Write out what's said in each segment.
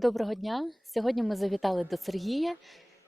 Доброго дня! Сьогодні ми завітали до Сергія,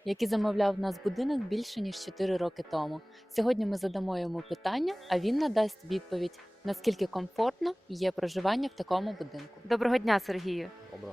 який замовляв в нас будинок більше ніж 4 роки тому. Сьогодні ми задамо йому питання, а він надасть відповідь, наскільки комфортно є проживання в такому будинку. Доброго дня, Сергію! Добре.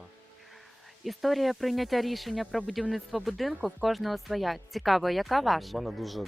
Історія прийняття рішення про будівництво будинку в кожного своя. Цікаво, яка У ваша? мене дуже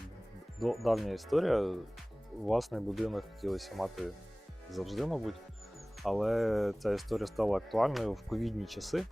до- давня історія. Власний будинок хотілося мати завжди, мабуть. Але ця історія стала актуальною в ковідні часи,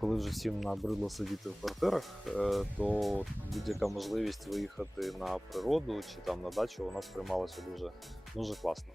коли вже всім набридло сидіти в квартирах, е, то будь-яка можливість виїхати на природу чи там на дачу, вона сприймалася дуже, дуже класно.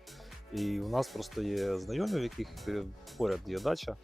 І у нас просто є знайомі, в яких е, поряд є дача.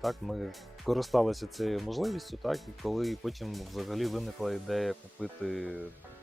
Так, ми користалися цією можливістю, так, і коли потім взагалі виникла ідея купити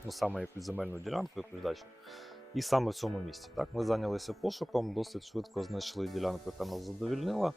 ну, саме якусь земельну ділянку, якусь дачу. І саме в цьому місці. Так, ми зайнялися пошуком, досить швидко знайшли ділянку, яка нас задовільнила.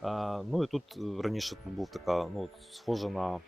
А, ну і тут е, раніше тут був така, ну, схожа на,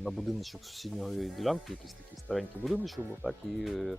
на будиночок сусідньої ділянки, якийсь такий старенький будиночок був, так, і е,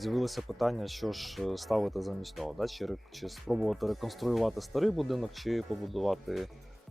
з'явилося питання, що ж е, ставити замість нього, да? чи, чи спробувати реконструювати старий будинок, чи побудувати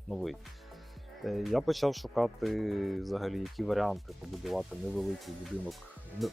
новий. Е, Я почав шукати взагалі, які варіанти побудувати невеликий будинок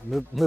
не- не-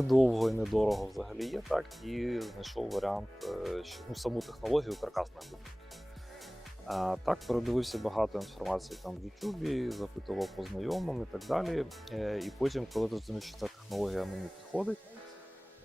і недорого взагалі є, так, і знайшов варіант, е, що ну, саму технологію каркасних будинків. А, так, передивився багато інформації там в Ютубі, запитував по знайомим і так далі. Е, І потім, коли зрозумів, що ця технологія мені підходить,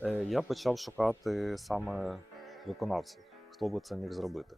е, я почав шукати саме виконавців, хто би це міг зробити.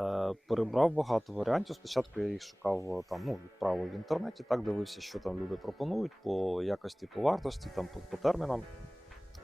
Е, Перебрав багато варіантів. Спочатку я їх шукав там, ну, відправив в інтернеті, так дивився, що там люди пропонують по якості, по вартості, там по, по термінам.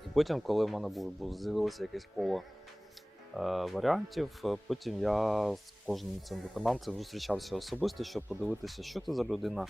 І потім, коли в мене був, з'явилося якесь коло варіантів, е, потім я з кожним цим виконавцем зустрічався особисто, щоб подивитися, що це за людина,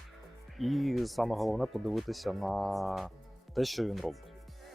і саме головне подивитися на те, що він робить.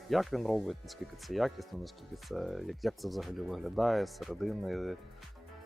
Як він робить, наскільки це якісно, наскільки це, як, як це взагалі виглядає середини,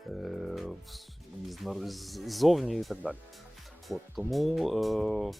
е, ззовні і так далі. От, тому е,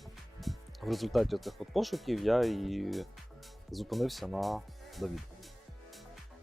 в результаті цих от пошуків я і зупинився на Давіду.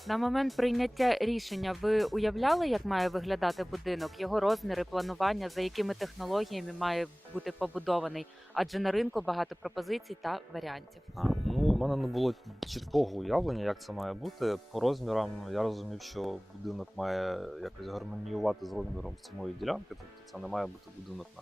На момент прийняття рішення ви уявляли, як має виглядати будинок, його розміри, планування, за якими технологіями має бути побудований? Адже на ринку багато пропозицій та варіантів. А, ну, у мене не було чіткого уявлення, як це має бути. По розмірам я розумів, що будинок має якось гармоніювати з розміром самої ділянки, тобто це не має бути будинок на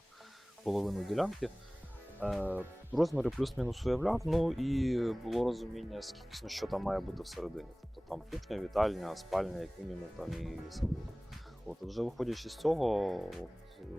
половину ділянки. Е, розміри плюс-мінус уявляв, ну і було розуміння, скільки ну, що там має бути всередині. Там кухня, вітальня, спальня, як мінімум, там і садок. От, вже виходячи з цього, от,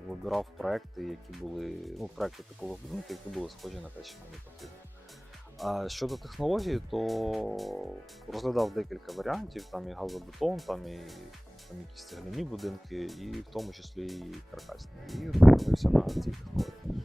вибирав проекти, які були, ну, проекти типових будинків, які були схожі на те, що мені потрібно. А щодо технології, то розглядав декілька варіантів: там і газобетон, там і там якісь цегляні будинки, і в тому числі і каркасні. І зупинився на цій технології.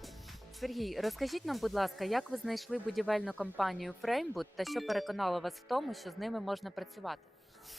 Сергій, розкажіть нам, будь ласка, як ви знайшли будівельну компанію Фреймбуд та що переконало вас в тому, що з ними можна працювати?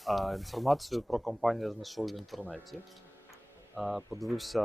А, інформацію про компанію знайшов в інтернеті. А, Подивився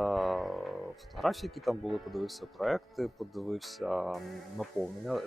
фотографії, які там були, подивився проекти, подивився наповнення.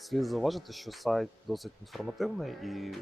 Слід зауважити, що сайт досить інформативний і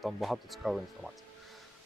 там багато цікавої інформації.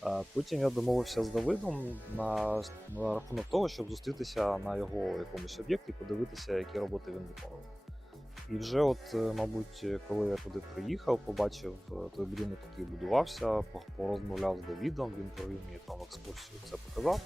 А Потім я домовився з Давидом на, на рахунок того, щоб зустрітися на його якомусь об'єкті, подивитися, які роботи він виконував. І вже, от, е, мабуть, коли я туди приїхав, побачив е, той будинок, який будувався, порозмовляв з Давідом, він провів мені там екскурсію, це показав.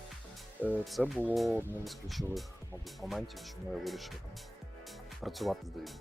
Е, Це було одним із ключових, мабуть, моментів, чому я вирішив працювати з Давідом.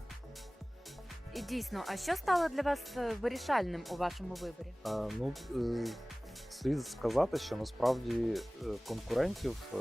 І дійсно, а що стало для вас вирішальним у вашому виборі? Е, Ну, слід сказати, що насправді е, конкурентів е,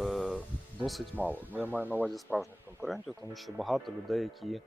досить мало. Ну, я маю на увазі справжніх конкурентів, тому що багато людей, які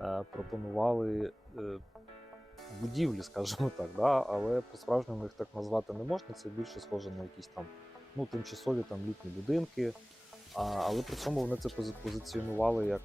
е, пропонували будівлі, скажімо так, да? але по-справжньому їх так назвати не можна. Це більше схоже на якісь там ну, тимчасові там літні будинки. А, але при цьому вони це пози- позиціонували як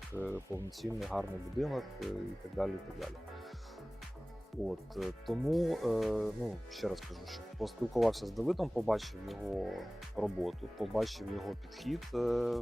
повноцінний гарний будинок і так далі. І так далі. От е, тому, е, ну ще раз кажу, що поспілкувався з Давидом, побачив його роботу, побачив його підхід. е,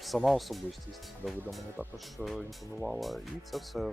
Сама особистість Давида мені також імпонувала, і це все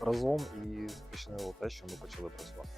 разом і спричинило те, що ми почали працювати.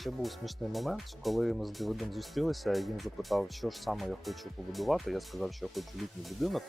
Ще був смішний момент, коли ми з Давидом зустрілися, і він запитав, що ж саме я хочу побудувати. Я сказав, що я хочу літній будинок.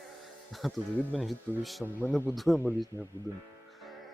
То Давид мені відповів, що ми не будуємо літніх будинків.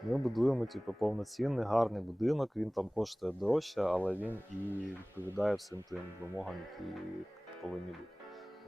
Ми будуємо типу, повноцінний гарний будинок. Він там коштує дорожче, але він і відповідає всім тим вимогам, які повинні бути.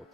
От.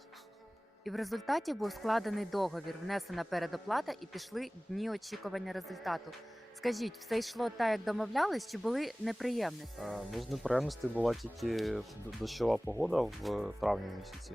І в результаті був складений договір, внесена передоплата і пішли дні очікування результату. Скажіть, все йшло так, як домовлялись, чи були неприємності? Е, Ну, з неприємностей була тільки дощова погода в травні місяці,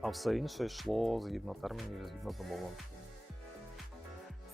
а все інше йшло згідно термінів, згідно домовленостей.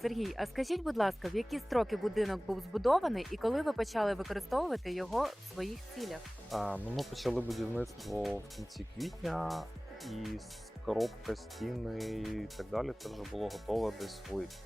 Сергій, а скажіть, будь ласка, в які строки будинок був збудований і коли ви почали використовувати його в своїх цілях? А, ну, ми почали будівництво в кінці квітня, і коробка, стіни і так далі це вже було готове десь в липні.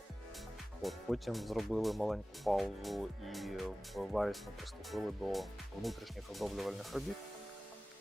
От, потім зробили маленьку паузу і в вересні приступили до внутрішніх оздоблювальних робіт.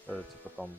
Е, типу там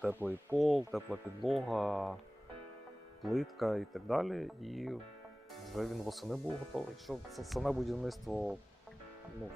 теплий пол, тепла підлога, плитка і так далі. І вже він восени був готовий. Якщо це саме будівництво, ну,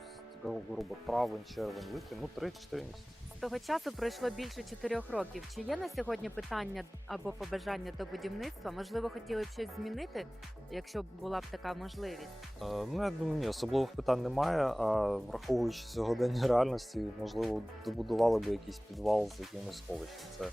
грубо, травень, червень, липень, ну 3-4 місяці. З того часу пройшло більше чотирьох років. Чи є на сьогодні питання або побажання до будівництва? Можливо, хотіли б щось змінити, якщо б була б така можливість? Е, Ну, я думаю, ні, особливих питань немає. А враховуючи сьогодення реальності, можливо, добудували б якийсь підвал з якимось сховищем. Це,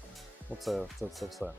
ну, це, це, це все.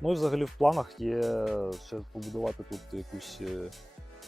Ну і взагалі в планах є ще побудувати тут якусь е,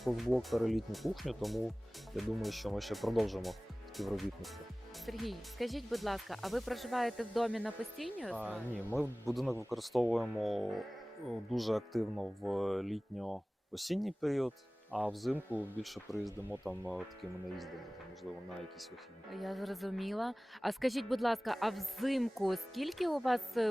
хозблок та релітню кухню, тому я думаю, що ми ще продовжимо співробітництво. Сергій, скажіть, будь ласка, а ви проживаєте в домі на постійній основі? ні, ми будинок використовуємо е, дуже активно в літньо-осінній період, а взимку більше приїздимо там е, такими наїздами, можливо, на якісь вихідні. Я зрозуміла. А скажіть, будь ласка, а взимку скільки у вас е,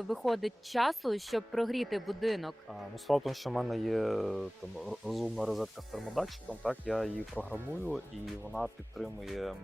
виходить часу, щоб прогріти будинок? А, ну, справа в тому, що в мене є е, там розумна розетка з термодатчиком, так я її програмую, і вона підтримує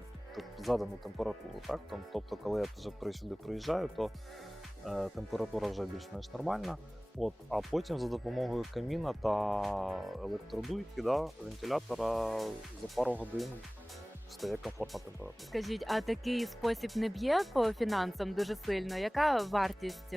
задану температуру. Так? Там, тобто, коли я вже сюди приїжджаю, то е, температура вже більш-менш нормальна. От, а потім за допомогою каміна та електродуйки, да, вентилятора за пару годин стає комфортна температура. Скажіть, а такий спосіб не б'є по фінансам дуже сильно? Яка вартість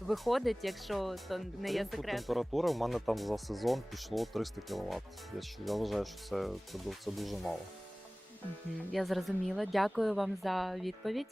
виходить, якщо то не є секрет? температури в мене там за сезон пішло 300 кВт. Я, я вважаю, що це, це, це дуже мало. Мгм, Я зрозуміла. Дякую вам за відповідь.